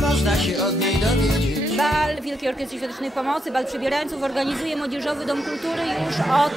można się od niej dowiedzieć. Bal Wielkiej Orkiestry Świątecznej Pomocy, Bal Przebierańców organizuje Młodzieżowy Dom Kultury już od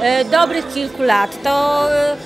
e, dobrych kilku lat. To e,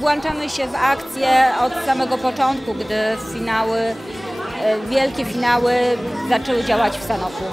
włączamy się w akcję od samego początku, gdy finały, e, wielkie finały zaczęły działać w Sanoku.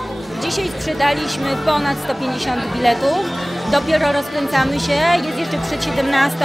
Dzisiaj sprzedaliśmy ponad 150 biletów. Dopiero rozkręcamy się, jest jeszcze przed 17.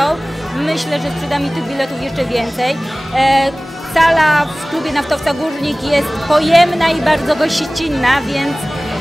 Myślę, że sprzedamy tych biletów jeszcze więcej. E, Sala w klubie Naftowca Górnik jest pojemna i bardzo gościnna, więc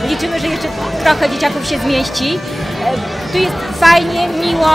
liczymy, że jeszcze trochę dzieciaków się zmieści. E, Tu jest fajnie, miło,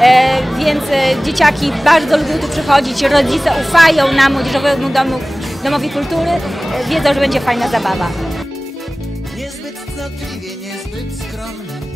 e, więc dzieciaki bardzo lubią tu przychodzić. Rodzice ufają na Młodzieżowemu Domu, Domowi Kultury, wiedzą, że będzie fajna zabawa. Niezbyt cnotliwie, niezbyt skromny.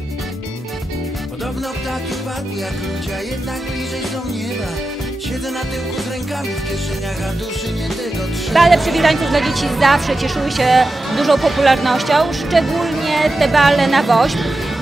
Podobno ptaki padł jak ludzie, a jednak bliżej są nieba. Siedzę na tyłku z rękami w kieszeniach, a duszy nie tego trzeba. Bale przebierańców dla dzieci zawsze cieszyły się dużą popularnością, szczególnie te bale na woźb,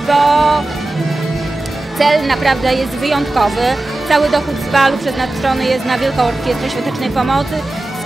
bo cel naprawdę jest wyjątkowy. Cały dochód z balu przeznaczony jest na Wielką Orkiestrę Świątecznej Pomocy.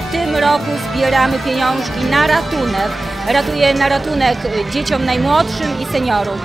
W tym roku zbieramy pieniążki na ratunek. Ratuje na ratunek dzieciom najmłodszym i seniorom.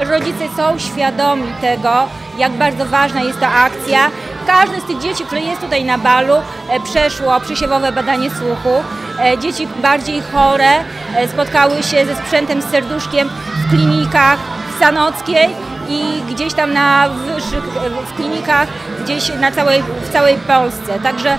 Rodzice są świadomi tego, jak bardzo ważna jest ta akcja. Każde z tych dzieci, które jest tutaj na balu, e, przeszło przysiewowe badanie słuchu. E, Dzieci bardziej chore e, spotkały się ze sprzętem z serduszkiem w klinikach w Sanockiej i gdzieś tam na wyższych w klinikach gdzieś na całej, w całej Polsce. Także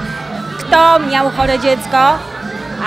kto miał chore dziecko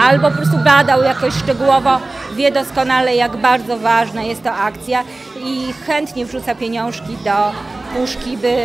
albo po prostu badał jakoś szczegółowo, wie doskonale jak bardzo ważna jest to akcja i chętnie wrzuca pieniążki do puszki, by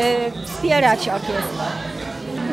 wspierać orkiestrę.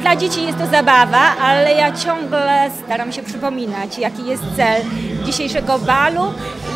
Dla dzieci jest to zabawa, ale ja ciągle staram się przypominać, jaki jest cel dzisiejszego balu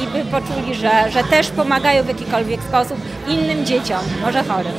i by poczuli, że, że też pomagają w jakikolwiek sposób innym dzieciom, może chorym.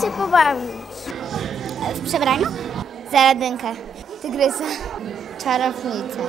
Się pobawić. W przebraniu? Zaradynkę. Tygrysa. Czarownicę.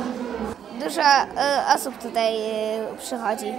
Dużo y, osób tutaj y, przychodzi.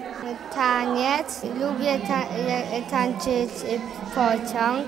Taniec. Lubię ta, y, tańczyć y, pociąg.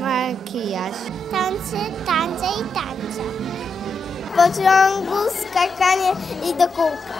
Makijaż. Tańce, tańce i tańce. W pociągu skakanie i do kółka.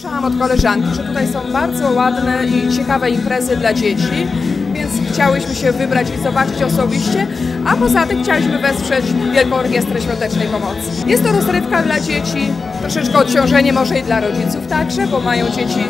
Słyszałam od koleżanki, że tutaj są bardzo ładne i ciekawe imprezy dla dzieci, więc chciałyśmy się wybrać i zobaczyć osobiście, a poza tym chcieliśmy wesprzeć Wielką Orkiestrę Świątecznej Pomocy. Jest to rozrywka dla dzieci, troszeczkę odciążenie może i dla rodziców także, bo mają dzieci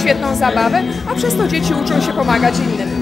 świetną zabawę, a przez to dzieci uczą się pomagać innym.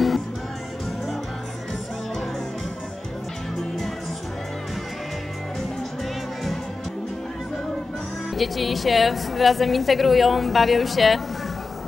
Dzieci się razem integrują, bawią się.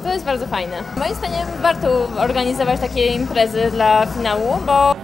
To jest bardzo fajne. Moim zdaniem warto organizować takie imprezy dla finału, bo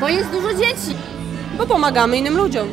Bo jest dużo dzieci. Bo pomagamy innym ludziom.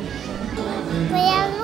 Bo ja